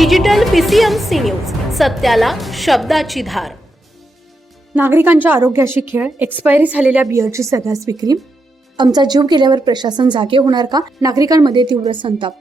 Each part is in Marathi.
डिजिटल पीसीएमसी न्यूज सत्याला शब्दाची धार. नागरिकांच्या आरोग्याशी खेळ एक्सपायरी झालेल्या बिअरची सर्रास विक्री. आमचा जीव गेल्यावर प्रशासन जागे होणार का? नागरिकांमध्ये तीव्र संताप.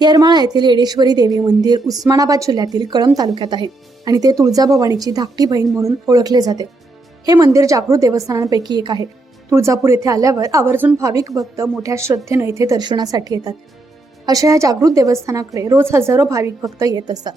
येरमाळा येथील येडेश्वरी देवी मंदिर उस्मानाबाद जिल्ह्यातील कळंब तालुक्यात आहे आणि ते तुळजाभवानीची धाकटी बहीण म्हणून ओळखले जाते. हे मंदिर जागृत देवस्थानांपैकी एक आहे. तुळजापूर येथे आल्यावर आवर्जून भाविक भक्त मोठ्या श्रद्धेनं इथे दर्शनासाठी येतात. अशा या जागृत देवस्थानाकडे रोज हजारो भाविक भक्त येत असतात.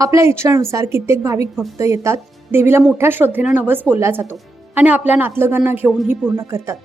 आपल्या इच्छेनुसार कित्येक भाविक भक्त येतात. देवीला मोठ्या श्रद्धेनं नवस बोलला जातो आणि आपल्या नातलगांना घेऊन ही पूर्ण करतात.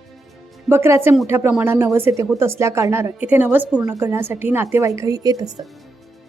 बकऱ्याचे मोठ्या प्रमाणात नवस येथे होत असल्या कारणानं येथे नवस पूर्ण करण्यासाठी नातेवाईकही येत असतात.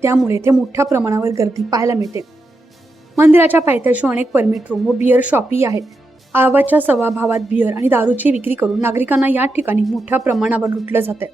त्यामुळे येथे मोठ्या प्रमाणावर गर्दी पाहायला मिळते. मंदिराच्या पायथ्याशी अनेक परमिट रूम व बिअर शॉपी आहेत. आवाच्या सवाभावात बिअर आणि दारूची विक्री करून नागरिकांना या ठिकाणी मोठ्या प्रमाणावर लुटलं जातं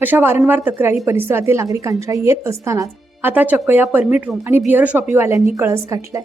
अशा वारंवार तक्रारी परिसरातील नागरिकांच्या येत असतानाच आता चक्क या परमिट रूम आणि बिअर शॉपीवाल्यांनी कळस गाठलाय.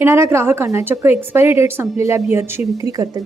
येणाऱ्या ग्राहकांना चक्क एक्सपायरी डेट संपलेल्या बिअरची विक्री करतील.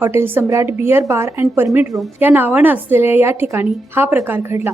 Hotel Samrat beer bar and permit room या नावानं असलेल्या या ठिकाणी हा प्रकार घडला.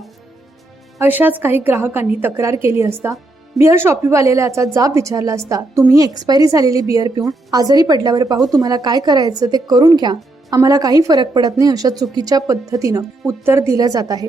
अशाच काही ग्राहकांनी तक्रार केली असता बिअर शॉपीवाल्याला याचा जाब विचारला असता तुम्ही एक्सपायरी झालेली बिअर पिऊन आजारी पडल्यावर पाहू तुम्हाला काय करायचं ते करून घ्या आम्हाला काही फरक पडत नाही अशा चुकीच्या पद्धतीनं उत्तर दिलं जात आहे.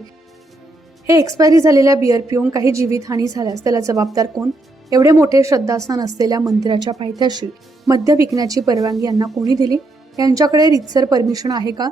हे एक्सपायरी झालेल्या बिअर पिऊन काही जीवितहानी झाल्यास त्याला जबाबदार कोण? एवढे मोठे श्रद्धास्थान असलेल्या मंदिराच्या पायथ्याशी मद्य विकण्याची परवानगी यांना कोणी दिली? यांच्याकडे रितसर परमिशन आहे का?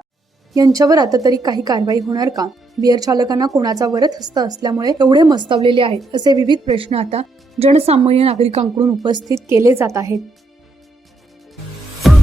यांच्यावर आता तरी काही कारवाई होणार का? बिअर चालकांना कोणाचा वरत हस्त असल्यामुळे एवढे मस्तावलेले आहेत असे विविध प्रश्न आता जनसामान्य नागरिकांकडून उपस्थित केले जात आहेत.